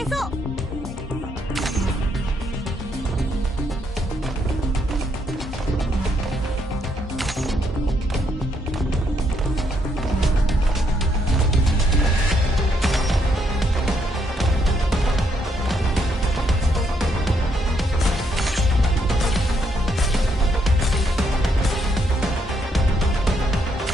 れそう。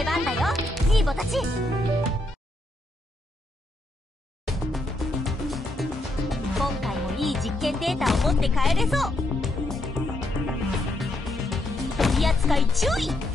出番だよ。ニーボたち。今回もいい実験データを持って帰れそう。取り扱い注意。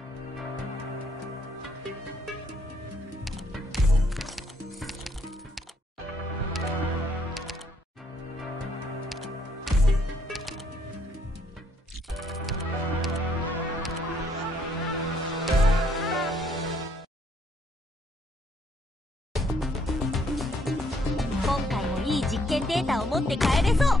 持って帰れそう。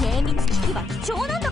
精密機器は貴重なんだ。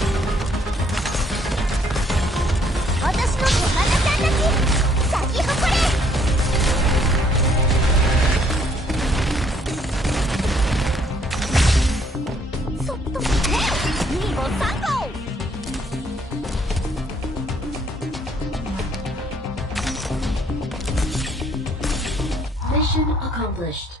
Accomplished.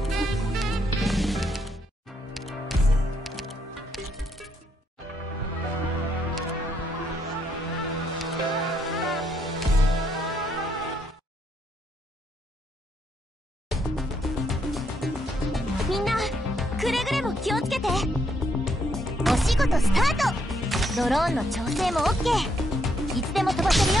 ドローンの調整も OK いつでも飛ばせるよ。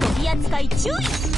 飛び扱い注意。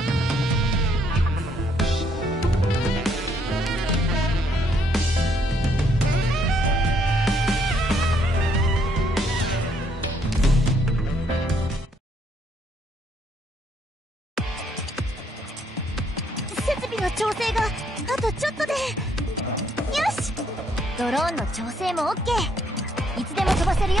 調整も OK いつでも飛ばせるよ。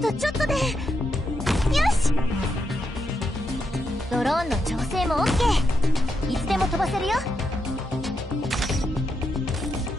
とちょっとで。よし。ドローンの調整も OK いつでも飛ばせるよ。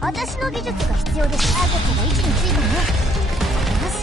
私の技術が必要です。アーケットが位置についたね。よし。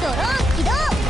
ドローン起動。